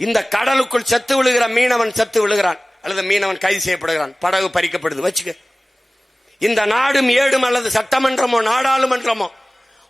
இந்த கடலுக்குள் செத்து விழுகிற மீனவன் செத்து விழுகிறான். அல்லது மீனவன் கைது செய்யப்படுகிறான். படகு பறிக்கப்படுது. வச்சுக்க. இந்த நாடும் ஏடும் அல்லது சட்டமன்றமோ நாடாளுமன்றமோ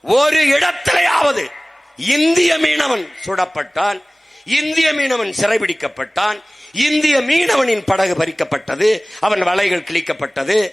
ஒரு இடத்திலேயாவது இந்திய மீனவன் சுடப்பட்டான். இந்திய மீனவன் சிறைபிடிக்கப்பட்டான். இந்திய மீனவனின் படகு பறிக்கப்பட்டது. அவன் வலைகள் கிழிக்கப்பட்டது.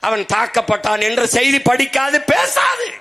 அவன் தாக்கப்பட்டான் என்ற செய்தி படிக்காது பேசாது.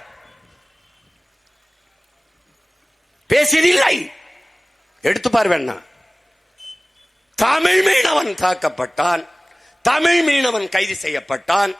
பேசியதில்லை. எடுத்து பார் வேணா. தமிழ் மீனவன் தாக்கப்பட்டான். தமிழ் மீனவன் கைது செய்யப்பட்டான்.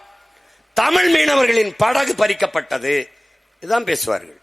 தமிழ் மீனவர்களின் படகு பறிக்கப்பட்டது. இதுதான் பேசுவார்கள்.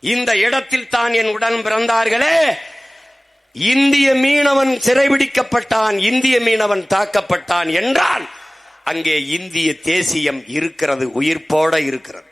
இந்த இடத்தில் தான் என் உடன் பிறந்தார்களே. இந்திய மீனவன் சிறைபிடிக்கப்பட்டான். இந்திய மீனவன் தாக்கப்பட்டான் என்றால் அங்கே இந்திய தேசியம் இருக்கிறது உயிர்ப்போட இருக்கிறது.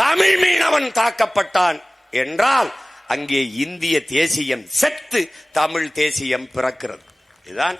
தமிழ் மீனவன் தாக்கப்பட்டான் என்றால் அங்கே இந்திய தேசியம் செத்து தமிழ் தேசியம் பிறக்கிறது. இதுதான்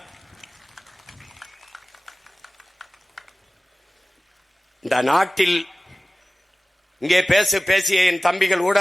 இந்த நாட்டில் இங்கே பேசு பேசிய என் தம்பிகள் கூட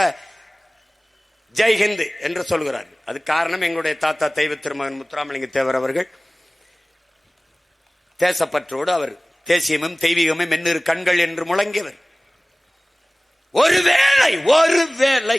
ஜெய்ஹிந்த் என்று சொல்கிறார். அது காரணம் எங்களுடைய தாத்தா தெய்வ திருமகன் முத்துராமலிங்க தேவர் அவர்கள். தேசப்பற்றோடு அவர் தேசியமும் தெய்வீகமும் மென்னிரு கண்கள் என்று முழங்கியவர். ஒருவேளை ஒருவேளை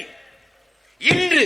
இன்று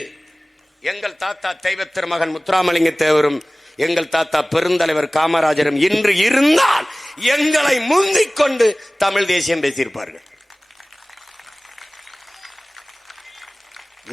எங்கள் தாத்தா தெய்வ திருமகன் முத்துராமலிங்க தேவரும் எங்கள் தாத்தா பெருந்தலைவர் காமராஜரும் இன்று இருந்தால் எங்களை முந்திக் கொண்டு தமிழ் தேசியம் பேசியிருப்பார்கள்.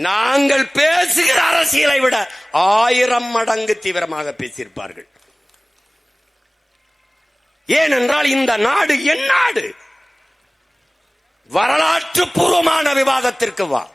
நாங்கள் பேசுகிற அரசியலை விட ஆயிரம் மடங்கு தீவிரமாக பேசியிருப்பார்கள். ஏனென்றால் இந்த நாடு என் நாடு. வரலாற்று பூர்வமான விவாதத்திற்கு வா.